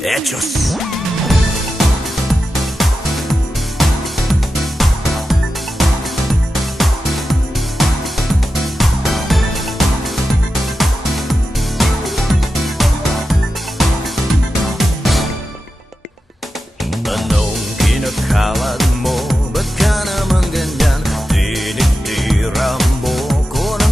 Hechos.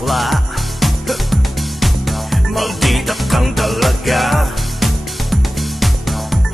bakla Maldita kang talaga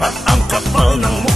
At ang kapal ng mukha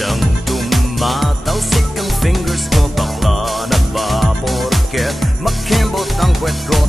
siyang tumatalsik ang fingers ko Bakla na ba? Porket makembot ang kwet ko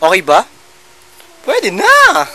Henri Bas. Ouais, des nains